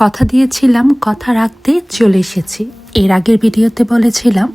কথা দিয়েছিলাম, কথা রাখতে চলে এসেছি। এর আগের ভিডিওতে বলেছিলাম,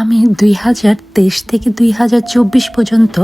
আমি দুই হাজার তেইশ থেকে দুই হাজার চব্বিশ পর্যন্ত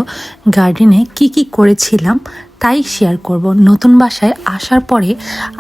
গার্ডেনে কি কি করেছিলাম তাই শেয়ার করব। নতুন বাসায় আসার পরে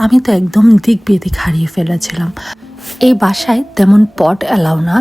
আমি তো একদম দিক বেদিক হারিয়ে ফেলেছিলাম। এই বাসায় তেমন পট অ্যালাউ না,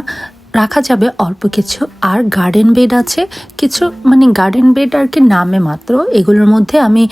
রাখা যাবে অল্প কিছু। আর গার্ডেন বেড আছে, কিছু মানে গার্ডেন বেড আর কি নামে মাত্র, এগুলোর মধ্যে আমি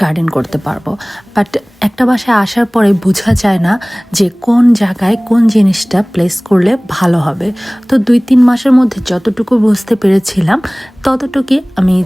গার্ডেন করতে পারব। বাট একটা বাসায় আসার পরে বোঝা যায় না যে কোন জায়গায় কোন জিনিসটা প্লেস করলে ভালো হবে। তো দুই তিন মাসের মধ্যে যতটুকু বুঝতে পেরেছিলাম, ততটুকুই আমি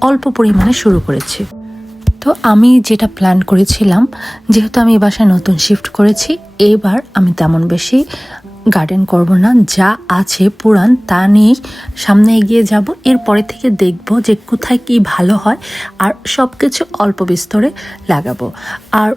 অল্প পরিমাণে শুরু করেছি। তো আমি যেটা প্ল্যান করেছিলাম, যেহেতু আমি এই বাসায় নতুন শিফট করেছি, এবার আমি তেমন বেশি গার্ডেন করব না, যা আছে পুরান, তা নিয়েই সামনে এগিয়ে যাব। এরপরে থেকে দেখব যে কোথায় কি ভালো হয়, আর সব কিছু অল্প বিস্তরে লাগাবো। আর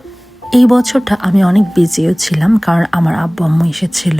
এই বছরটা আমি অনেক বিজিও ছিলাম, কারণ আমার আব্বু আম্মু এসেছিল।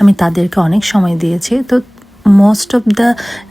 আমি তাদেরকে অনেক সময় দিয়েছি। তো মোস্ট অফ দ্য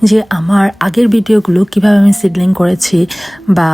যে আমার আগের ভিডিওগুলো কীভাবে আমি সিডলিং করেছি বা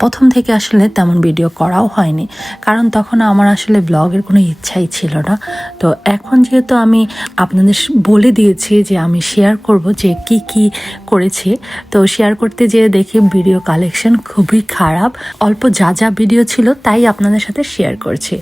প্রথম থেকে আসলে তেমন ভিডিও করাও হয়নি। কারণ তখন আমার আসলে ব্লগের কোনো ইচ্ছাই ছিল না। তো এখন যেহেতু আমি আপনাদের বলে দিয়েছি যে আমি শেয়ার করব যে কি কি করেছি, তো শেয়ার করতে যেয়ে দেখি ভিডিও কালেকশন খুবই খারাপ। অল্প যা যা ভিডিও ছিল তাই আপনাদের সাথে শেয়ার করছি।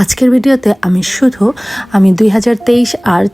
আজকের ভিডিওতে আমি শুধু আমি দুই হাজার তেইশ আর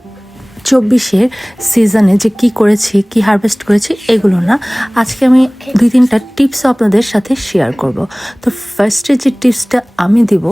চব্বিশের সিজনে যে কি করেছি, কি হারভেস্ট করেছি, এগুলো না। আজকে আমি দুই তিনটা টিপস আপনাদের সাথে শেয়ার করব। তো ফার্স্টে যে টিপসটা আমি দিব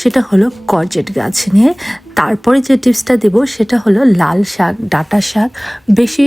সেটা হলো করজেট গাছ নিয়ে। তারপরে যে টিপসটা দেব সেটা হলো লাল শাক, ডাটা শাক। বেশি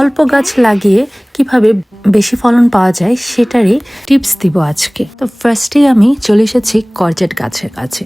অল্প গাছ লাগিয়ে কীভাবে বেশি ফলন পাওয়া যায় সেটারই টিপস দিব আজকে। তো ফার্স্টেই আমি চলে এসেছি করজেট গাছের কাছে।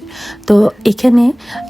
তো এখানে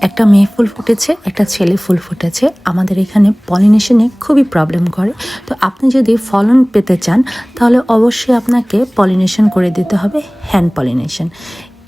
একটা মেয়ে ফুল ফুটেছে, একটা ছেলে ফুল ফুটেছে। আমাদের এখানে পলিনেশনে খুবই প্রবলেম করে। তো আপনি যদি ফলন পেতে চান, তাহলে অবশ্যই আপনাকে পলিনেশন করে দিতে হবে হ্যান্ড পলিনেশন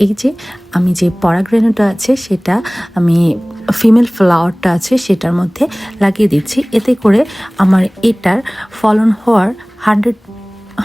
এই যে আমি যে পরাগ্রেনুটা আছে সেটা, আমি ফিমেল ফ্লাওয়ারটা আছে সেটার মধ্যে লাগিয়ে দিচ্ছি। এতে করে আমার এটার ফলন হওয়ার হান্ড্রেড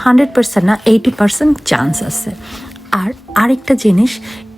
হান্ড্রেড পার্সেন্ট না এইটি পার্সেন্ট চান্স আছে। আর আরেকটা জিনিস,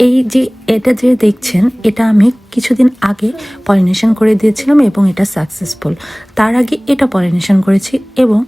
এই যে এটা যে দেখছেন, এটা আমি কিছুদিন আগে পলিনেশন করে দিয়েছিলাম এবং এটা সাকসেসফুল তার আগে এটা পলিনেশন করেছি এবং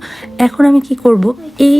এখন আমি কি করব, এই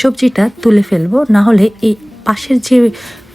সবজিটা তুলে ফেলব, না হলে এই পাশের যে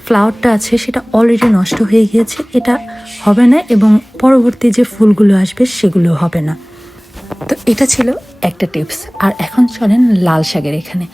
ফ্লাওয়ারটা আছে, সেটা অলরেডি নষ্ট হয়ে গিয়েছে। এটা হবে না এবং পরবর্তী যে ফুলগুলো আসবে, সেগুলো হবে না। তো এটা ছিল একটা টিপস আর এখন চলেন লাল শাকের এখানে।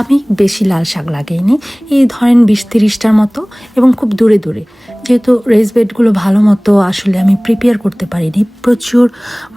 আমি বেশি লাল শাক লাগাইনি। এই ধরেন বিশ তিরিশটার মতো এবং খুব দূরে দূরে। যেহেতু রেস বেডগুলো ভালো মতো আসলে আমি প্রিপেয়ার করতে পারিনি। প্রচুর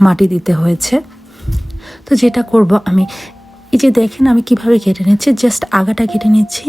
মাটি দিতে হয়েছে। তো যেটা করব আমি এই যে দেখেন আমি কীভাবে কেটে নিচ্ছি জাস্ট আগাটা কেটে নিচ্ছি,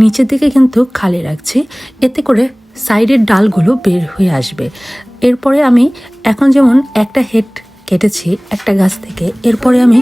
নিচের দিকে কিন্তু খালি রাখছি, এতে করে সাইডের ডালগুলো বের হয়ে আসবে। এরপরে আমি এখন যেমন একটা হেড কেটেছি একটা গাছ থেকে, এরপরে আমি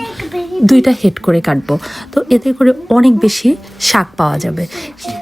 দুইটা হেড করে কাটবো। তো এতে করে অনেক বেশি শাক পাওয়া যাবে।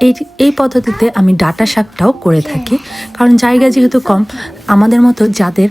এই এই পদ্ধতিতে আমি ডাটা শাকটাও করে থাকি, কারণ জায়গা যেহেতু কম, আমাদের মতো যাদের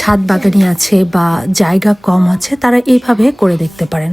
ছাদ বাগানি আছে বা জায়গা কম আছে, তারা এইভাবে করে দেখতে পারেন।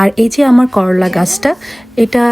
আর এই যে আমার করলা গাছটা, এটা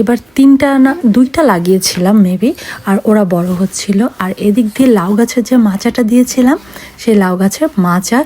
এবার তিনটা না, দুইটা লাগিয়েছিলাম মেবি আর ওরা বড় হচ্ছিল। আর এদিক দিয়ে লাউ গাছের যে মাচাটা দিয়েছিলাম, সেই লাউ গাছের মাচা,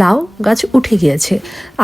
লাউ গাছ উঠে গিয়েছে।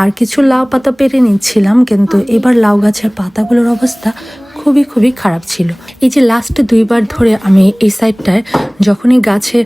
আর কিছু লাউ পাতা পেরে নিচ্ছিলাম, কিন্তু এবার লাউ গাছের পাতাগুলোর অবস্থা খুবই খুবই খারাপ ছিল। এই যে লাস্ট দুইবার ধরে আমি এই সাইডটায় যখনই গাছে,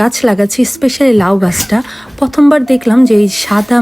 গাছ লাগাচ্ছি স্পেশালি লাউ গাছটা, প্রথমবার দেখলাম যে এই সাদা,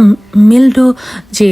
মিল্ডো যে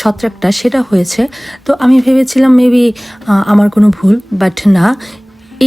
ছত্রাকটা, সেটা হয়েছে। তো আমি ভেবেছিলাম মেবি আমার কোনো ভুল বাট না।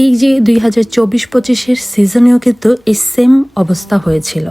এই যে দুই হাজার চব্বিশ পঁচিশের সিজনেও কিন্তু এই সেম অবস্থা হয়েছিল।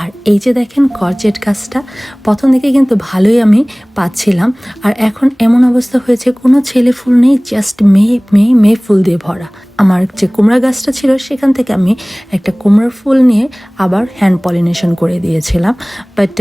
আর এই যে দেখেন করজেট গাছটা, প্রথম দিকে কিন্তু ভালোই আমি পাচ্ছিলাম। আর এখন এমন অবস্থা হয়েছে, কোনো ছেলে ফুল নেই জাস্ট মেয়ে মেয়ে মেয়ে ফুল দিয়ে ভরা। আমার যে কুমড়া গাছটা ছিল, সেখান থেকে আমি একটা কুমড়ার ফুল নিয়ে আবার হ্যান্ড পলিনেশন করে দিয়েছিলাম। বাট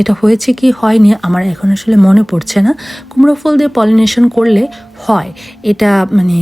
এটা হয়েছে কি, হয়নি, আমার এখন আসলে মনে পড়ছে না। কুমড়ো ফুল দিয়ে পলিনেশন করলে হয়, এটা মানে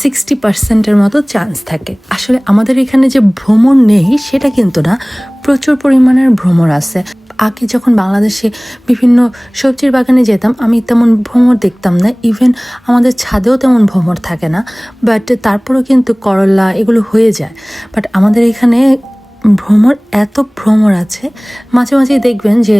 সিক্সটি পার্সেন্টের মতো চান্স থাকে। আসলে আমাদের এখানে যে ভ্রমণ নেই, সেটা কিন্তু না, প্রচুর পরিমাণের ভ্রমণ আছে। আগে যখন বাংলাদেশে বিভিন্ন সবজির বাগানে যেতাম, আমি তেমন ভ্রমর দেখতাম না ইভেন আমাদের ছাদেও তেমন ভ্রমর থাকে না বাট তারপরেও কিন্তু করলা এগুলো হয়ে যায়। বাট আমাদের এখানে ভ্রমর, এত ভ্রমর আছে। মাঝে মাঝেই দেখবেন যে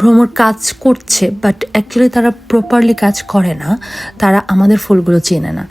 ভ্রমর কাজ করছে বাট অ্যাকচুয়ালি তারা প্রপারলি কাজ করে না। তারা আমাদের ফুলগুলো চেনে না।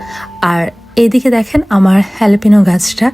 আর এদিকে দেখেন আমার হ্যালোপিনো গাছটা,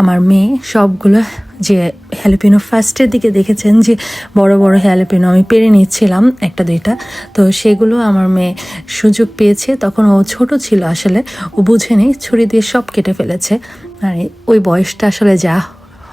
আমার মেয়ে সবগুলো যে হ্যালোপিনো ফার্স্টের দিকে দেখেছেন যে, বড় বড় হ্যালোপিনো আমি পেরে নিচ্ছিলাম, একটা দুইটা। তো সেগুলো আমার মেয়ে সুযোগ পেয়েছে, তখন ও ছোট ছিল আসলে। ও বুঝে নেই ছুরি দিয়ে সব কেটে ফেলেছে। মানে ওই বয়সটা আসলে যা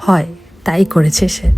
হয়, তাই করেছে সে।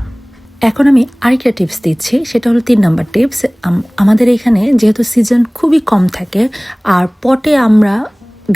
এখন আমি আরেকটা টিপস দিচ্ছি, সেটা হলো তিন নম্বর টিপস। আমাদের এখানে যেহেতু সিজন খুবই কম থাকে, আর পটে আমরা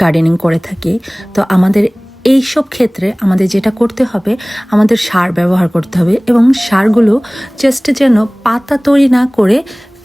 গার্ডেনিং করে থাকি, তো আমাদের এই সব ক্ষেত্রে আমাদের যেটা করতে হবে, আমাদের সার ব্যবহার করতে হবে এবং সারগুলো জাস্ট যেন পাতা তৈরি না করে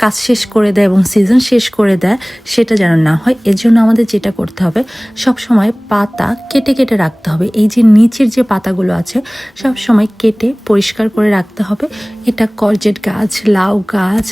কাজ শেষ করে দেয় এবং সিজন শেষ করে দেয়, সেটা যেন না হয়। এর জন্য আমাদের যেটা করতে হবে সব সময় পাতা কেটে কেটে রাখতে হবে। এই যে নিচের যে পাতাগুলো আছে সব সময় কেটে পরিষ্কার করে রাখতে হবে। এটা করজেট গাছ, লাউ গাছ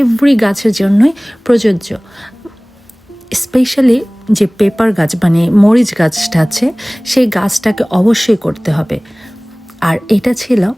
এভরি গাছের জন্যই প্রযোজ্য। স্পেশালি যে পেপার গাছ মানে মরিচ গাছটা আছে, সেই গাছটাকে অবশ্যই করতে হবে। আর এটা ছিল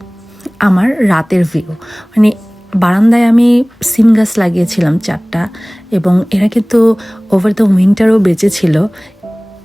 আমার রাতের ভিউ মানে বারান্দায় আমি সিম গাছ লাগিয়েছিলাম চারটা এবং এরা কিন্তু ওভার দ্য উইন্টারও বেঁচেছিল।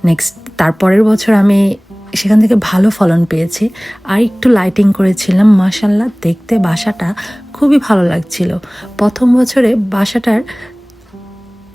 নেক্সট তারপরের বছর আমি সেখান থেকে ভালো ফলন পেয়েছি। আর একটু লাইটিং করেছিলাম মাসাল্লাহ দেখতে বাসাটা খুবই ভালো লাগছিল। প্রথম বছরে বাসাটার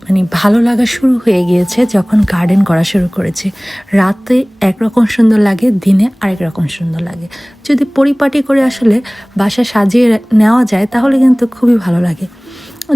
মানে ভালো লাগা শুরু হয়ে গিয়েছে যখন গার্ডেন করা শুরু করেছি। রাতে একরকম সুন্দর লাগে, দিনে আরেক রকম সুন্দর লাগে। যদি পরিপাটি করে আসলে বাসা সাজিয়ে নেওয়া যায়, তাহলে কিন্তু খুবই ভালো লাগে।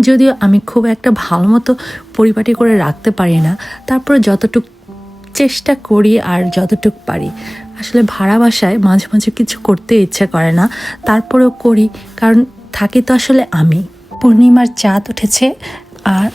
যদিও আমি খুব একটা ভালো মতো পরিপাটি করে রাখতে পারি না, তারপরে যতটুক চেষ্টা করি আর যতটুক পারি। আসলে ভাড়া বাসায় মাঝে মাঝে কিছু করতে ইচ্ছে করে না, তারপরেও করি, কারণ থাকি তো আসলে আমি। পূর্ণিমার চাঁদ উঠেছে, আর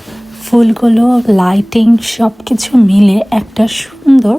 ফুলগুলো লাইটিং সব কিছু মিলে একটা সুন্দর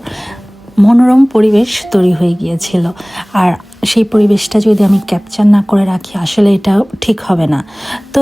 মনোরম পরিবেশ তৈরি হয়ে গিয়েছিল। আর সেই পরিবেশটা যদি আমি ক্যাপচার না করে রাখি, আসলে এটা ঠিক হবে না। তো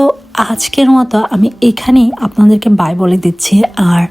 আজকের মতো আমি এখানেই আপনাদেরকে বাই বলে দিচ্ছি। আর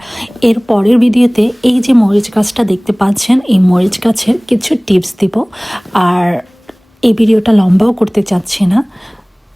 এর পরের ভিডিওতে এই যে মরিচ গাছটা দেখতে পাচ্ছেন, এই মরিচ গাছের কিছু টিপস দিব। আর এই ভিডিওটা লম্বাও করতে চাচ্ছি না।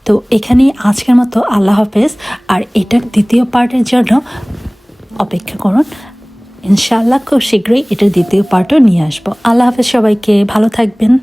তো এখানেই আজকের মতো আল্লাহ হাফেজ। আর এটার দ্বিতীয় পার্টের জন্য অপেক্ষা করুন। ইনশাআল্লাহ খুব শীঘ্রই এটার দ্বিতীয় পার্টও নিয়ে আসব। আল্লাহ হাফেজ সবাইকে ভালো থাকবেন।